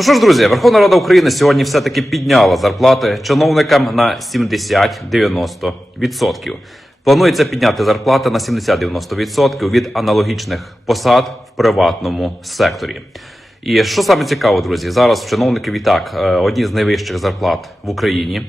Ну що ж, друзі, Верховна Рада України сьогодні все-таки підняла зарплати чиновникам на 70-90%. Планується підняти зарплати на 70-90% від аналогічних посад в приватному секторі. І що саме цікаво, друзі, зараз в чиновників і так е, одні з найвищих зарплат в Україні.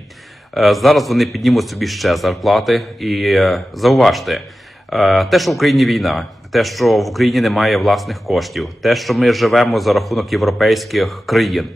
Е, Зараз вони піднімуть собі ще зарплати. І е, зауважте, те, що в Україні війна, те, що в Україні немає власних коштів, те, що ми живемо за рахунок європейських країн,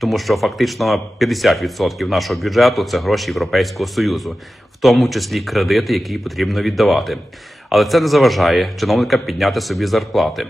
тому що фактично 50% нашого бюджету це гроші Європейського союзу, в тому числі кредити, які потрібно віддавати. Але це не заважає чиновникам підняти собі зарплати.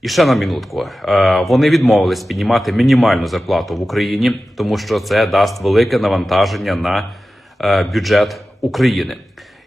І ще на минутку. Е, Вони відмовились піднімати мінімальну зарплату в Україні, тому що це дасть велике навантаження на е, бюджет України.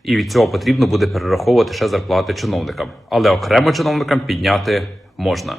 І від цього потрібно буде перераховувати ще зарплати чиновникам. Але окремо чиновникам підняти можна.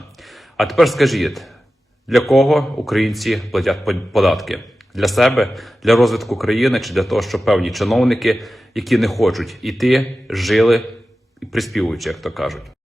А тепер скажіть, для кого українці платять податки? Для себе, для розвитку країни чи для того, щоб певні чиновники, які не хочуть іти, жили і приспівуючи, як то кажуть.